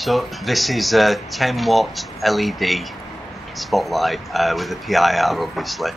So this is a 10 watt LED spotlight uh, with a PIR obviously.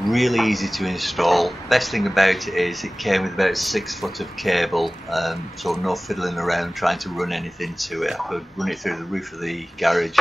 Really easy to install. Best thing about it is it came with about six foot of cable, um, so no fiddling around trying to run anything to it. I could run it through the roof of the garage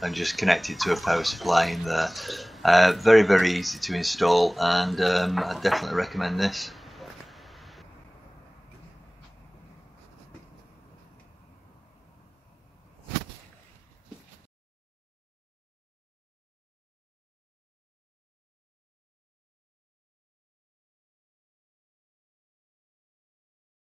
and just connect it to a power supply in there. Uh, very very easy to install and um, I definitely recommend this.